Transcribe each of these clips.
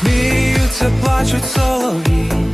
Сміються, плачуть солові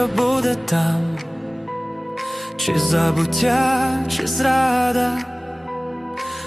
що буде там, чи забуття, чи зрада.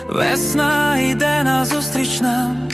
Весна йде назустріч нам.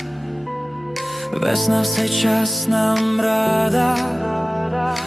Весна все час нам рада,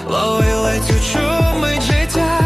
лови летючу мить життя,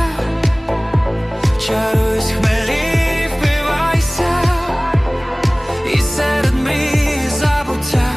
чаруюсь хмелі, впивайся, і серед мрій забуття,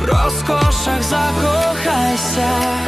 в розкошах закохайся,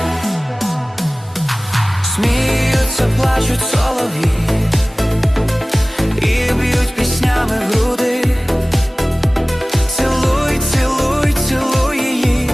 сміються, плачуть солові, і б'ють піснями в груди. Цілуй, цілуй, цілуй її,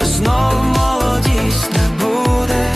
знов молодість не буде.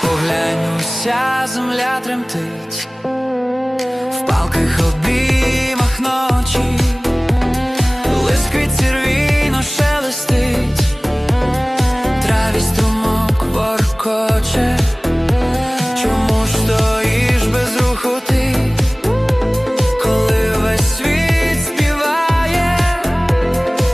Поглянь, уся земля тремтить,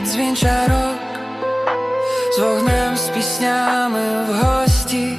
під дзвінчарок, з вогнем, з піснями в гості,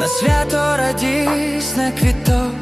на свято радісне квіток,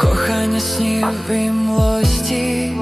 кохання снів і млості.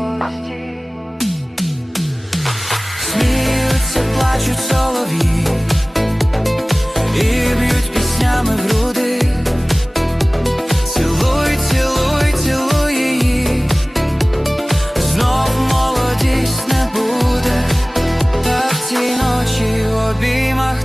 Сміються, плачуть солові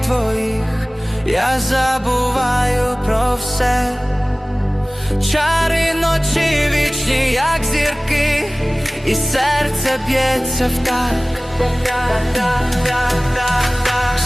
твоїх я забуваю про все. Чари ночі вічні, як зірки, і серце б'ється в так.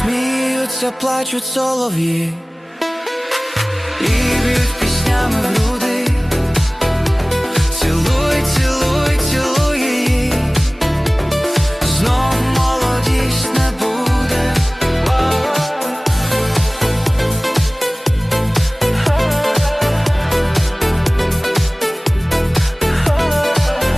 Сміються, плачуть солов'ї